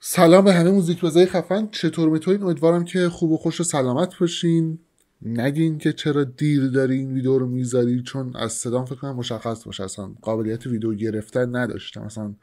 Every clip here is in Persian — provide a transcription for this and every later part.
سلام به همه موزیک بازای خفن. چطور می‌تونین امیدوارم که خوب و خوش و سلامت باشین. نگین که چرا دیر داری این ویدیو رو می‌ذاری؟ چون از صدام فکر کنم مشخص باشه. اصلا قابلیت ویدیو گرفتن نداشتم. اصلا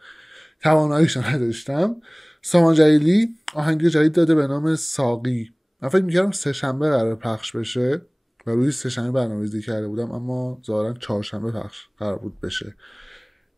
تواناییش نداشتم. سامان جلیلی آهنگ جدید داده به نام ساقی. من فکر می‌کردم سه شنبه قرار پخش بشه و روی سه شنبه برنامه‌ریزی کرده بودم اما ظاهرا چهارشنبه پخش قرار بود بشه.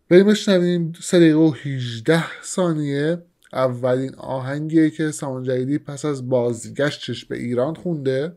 بریم بشنویم. 3 دقیقه و 18 ثانیه. اولین آهنگیه که سامان جدیدی پس از بازگشتش به ایران خونده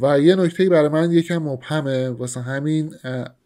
و یه نکته برای من یکم مبهمه واسه همین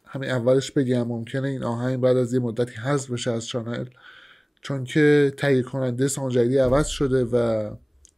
همین اولش بگم ممکنه این آهنگ بعد از یه مدتی حذف بشه از چانل چون که تهیه کننده سامان جدیدی عوض شده و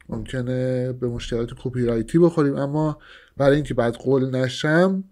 ممکنه به مشکلات کپی رایتی بخوریم. اما برای اینکه بعد قول نشم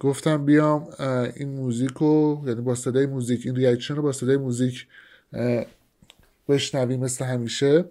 گفتم بیام این موزیک رو یعنی با صدای موزیک این reaction رو با صدای موزیک بشنویم مثل همیشه.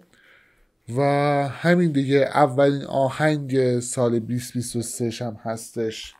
و همین دیگه اولین آهنگ سال 2023 هم هستش.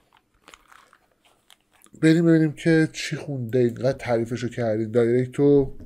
بریم ببینیم که چی خونده اینقدر تعریفشو کردین. direct رو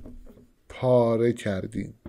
پاره کردیم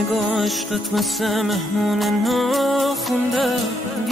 نگاه عشقت مثل مهمون ناخونده.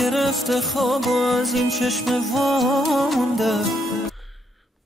گرفته خواب و از این چشم وامونده.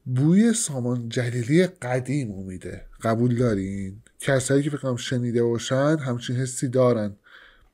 بوی سامان جلیلی قدیم امیده. قبول دارین؟ کسایی که فکرم شنیده باشن همچین حسی دارن.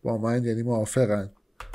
با من یعنی موافقن.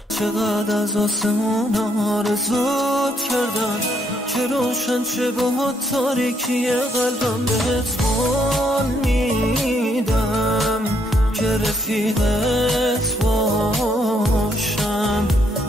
چقدر از آسمون آرزوت کردم که روشن چه با تاریکی قلبم بهت رفیقت باشم.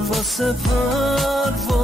واسه پروازت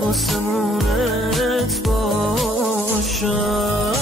آسمونت باشم.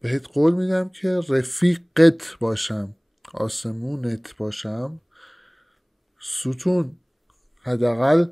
بهت قول میدم که رفیقت باشم آسمونت باشم. ستون حداقل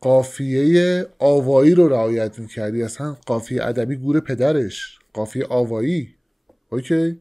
قافیه آوایی رو رعایت می‌کردی. اصلا قافیه ادبی گور پدرش. قافیه آوایی. اوکی؟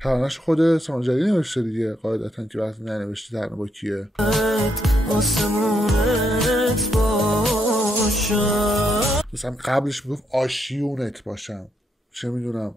ترانش خود سانجری نوشته دیگه قاعدتا که وقتی ننوشته ترانه با کیه؟ مثلا قبلش می‌گفت آشیونت باشم. چه می‌دونم.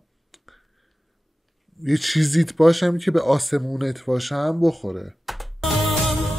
یه چیزیت باشم که به آسمونت باشم بخوره.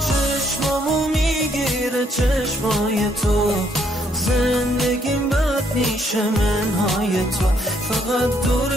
چشمامو می‌گیره چشمای تو. زندگیم بد میشه منهای تو. فقط دور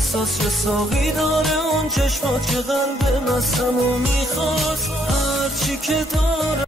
احساس که ساقی داره اون چشمات که قلب مستم و می‌خواست. هرچی که داره.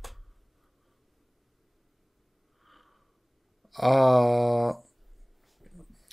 آه...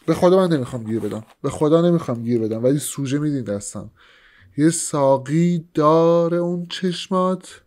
به خدا من نمی‌خوام گیر بدم. به خدا نمی‌خوام گیر بدم ولی سوژه میدین دستم. یه ساقی داره اون چشمات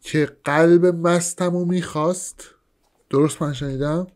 که قلب مستم می‌خواست. درست من شنیدم؟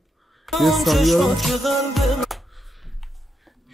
یه ساقی داره,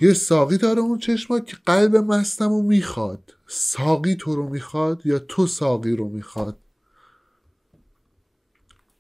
یه ساقی داره اون چشمات که قلب مستم می‌خواد. ساقی تو رو می‌خواد یا تو ساقی رو می‌خواد؟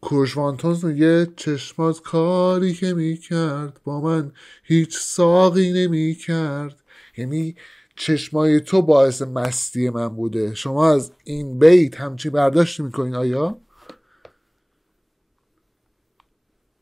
کوروش میگه چشمات کاری که می‌کرد با من هیچ ساقی نمی‌کرد. یعنی چشمای تو باعث مستی من بوده. شما از این بیت همچی برداشت می‌کنین آیا؟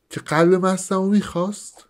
که قلب مستم رو می‌خواست؟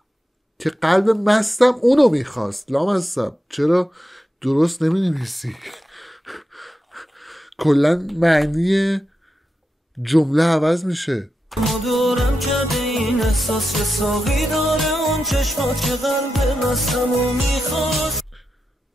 که قلب مستم اونو می‌خواست. لامصب. چرا؟ درست نمی‌نویسی. کلا معنی جمله عوض میشه. کرده این احساس ساقی داره. اون چشمات که قلب مستم و می‌خواست.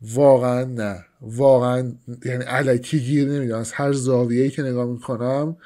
واقعا نه. واقعا یعنی علکی گیر نمیدم از هر زاویه‌ای که نگاه می‌کنم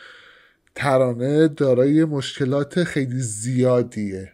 ترانه دارای مشکلات خیلی زیادیه.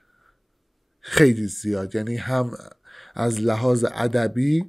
خیلی زیاد. یعنی هم از لحاظ ادبی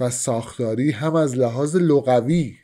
و ساختاری هم از لحاظ لغوی.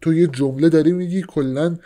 تو یه جمله داری میگی کلا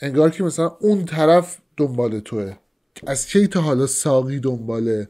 انگار که مثلا اون طرف دنبال توه. از کی تا حالا ساقی دنبال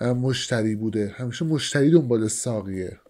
مشتری بوده؟ همیشه مشتری دنبال ساقیه.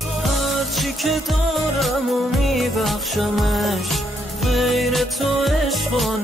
هرچی که دارم میبخشمش غیر تو عشقا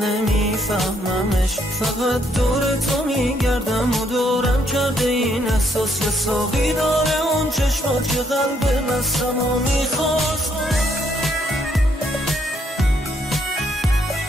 نمیفهممش فقط دور تو میگردم و دورم کرده این احساس یه ساقی داره. اون چشمات که قلب مستم و می‌خواست.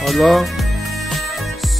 حالا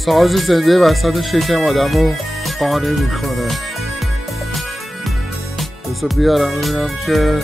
ساز زنده وسط شکم آدم رو قانع می‌کنه. بسا بیارم ببینم که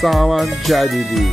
سامان جدیدی.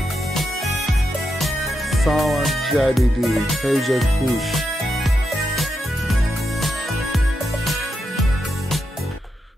سامان جدیدی پیج پوش.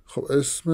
خب اسم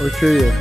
اوکیه.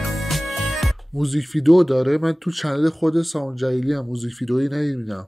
موزیک ویدیو داره. من تو چنل خود سامان جلیلی هم موزیک ویدیویی نمی‌بینم.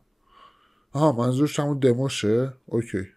آها منظورش همون دموشه. اوکی.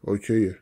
اوکیه.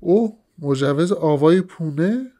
او مجوز آوای پونه؟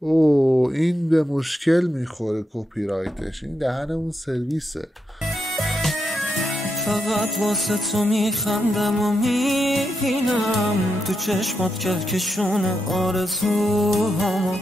او این به مشکل می‌خوره کپی رایتش این دهن اون سرویسه. فقط واسه تو میخندم و می‌بینم. تو چشمات کهکشون آرزوهامو.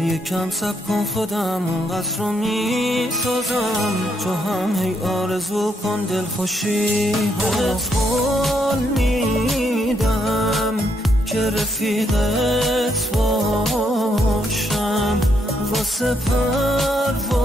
یکم سب کن خودم اون قصر رو می‌سازم. تو هم هی آرزو کن دل خوشی بهت قول میدم که رفیقت باشم واسه پروازت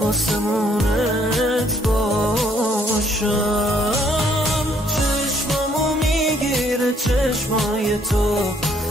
آسمونت باشم. چشمامو می‌گیره چشمای تو.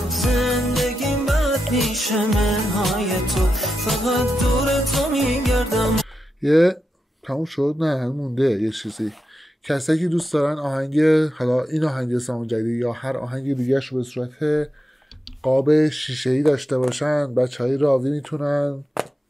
زندگیم بد میشه منهای تو. فقط دور تو میگردم. یه تموم شد؟ نه مونده. یه چیزی. کسایی که دوست دارن آهنگ حالا این آهنگ سامان جدید یا هر آهنگ دیگه رو به صورت قاب شیشه ای داشته باشن بچه های راوی می‌تونن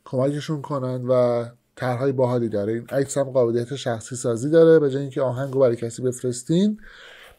کمکشون کنن و طرحهای باحالی داره. این عکس هم قابلیت شخصی سازی داره. به جای اینکه آهنگ رو برای کسی بفرستین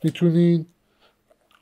می‌تونین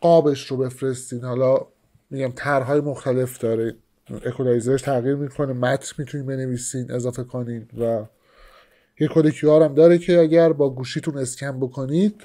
قابش رو بفرستین. حالا میگم طرحهای مختلف داره. اکولایزرش تغییر می‌کنه متن می‌تونین بنویسین اضافه کنین و یه کد Q هم داره که اگر با گوشیتون اسکن بکنید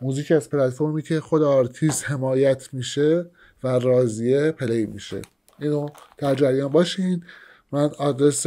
موزیک از پلتفرمی که خود آرتیست حمایت میشه و راضیه play میشه. اینو در جریان باشین. من آدرس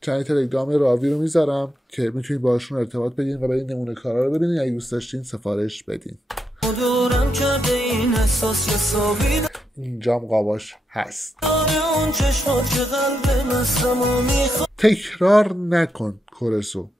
channel تلگرام راوی رو می‌ذارم که می‌تونید باشون ارتباط بگیرین و برین نمونه کارا رو ببینین. اگه دوست داشتین سفارش بدین. اینجام قاباش هست. می‌خواد. تکرار نکن کورسو.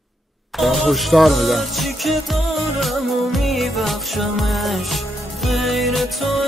دارم هشدار میدم. هرچی که دارم و میبخشمش غیر تو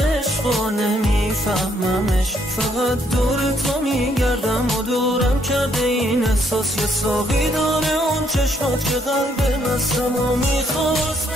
عشق و نمیفهممش فقط دور تو میگردم و دورم کرده این احساس. یه ساقی داره اون چشمات که قلب مستم و می‌خواست.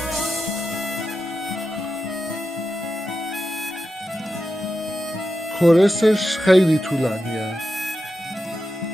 کورسش خیلی طولانیه.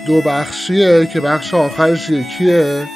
دو بخشیه که بخش آخرش یکیه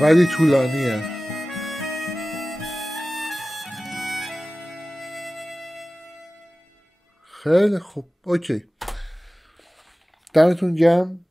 ولی طولانیه. خیلی خوب. اوکی. دمتون گرم.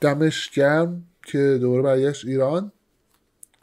دمش گرم که دوباره برگشت ایران.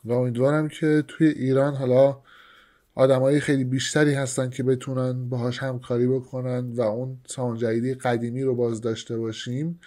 و امیدوارم که توی ایران حالا آدمایی خیلی بیشتری هستن که بتونن باهاش همکاری بکنن و اون سامان جدیدی قدیمی رو باز داشته باشیم.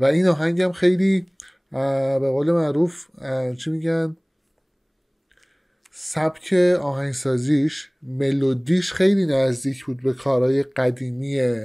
و این آهنگم خیلی به قول معروف چی میگن؟ سبک آهنگسازیش ملودیش خیلی نزدیک بود به کارهای قدیمی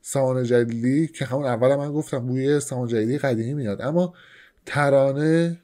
سامان جدیدی که همون اول من گفتم بوی سامان جدیدی قدیمی میاد. اما ترانه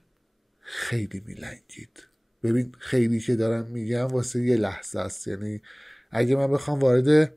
خیلی میلنگید. ببین خیلی که دارم میگم واسه یه لحظه است. یعنی اگه من بخوام وارد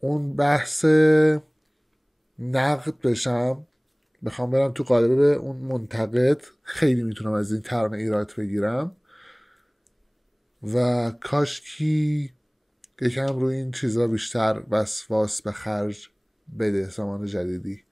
اون بحث نقد بشم بخوام برم تو قالب اون منتقد خیلی می‌تونم از این ترانه ایراد بگیرم. و کاشکی یکم روی این چیزا بیشتر وسواس به خرج بده سامان جدیدی.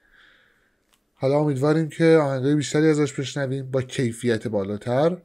حالا امیدواریم که آهنگای بیشتری ازش بشنویم با کیفیت بالاتر.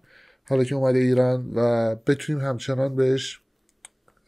حالا که اومده ایران و بتونیم همچنان بهش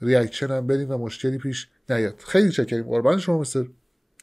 ریاکشن هم بدیم و مشکلی پیش نیاد. خیلی چکریم. قربان شما مستر.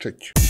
چک.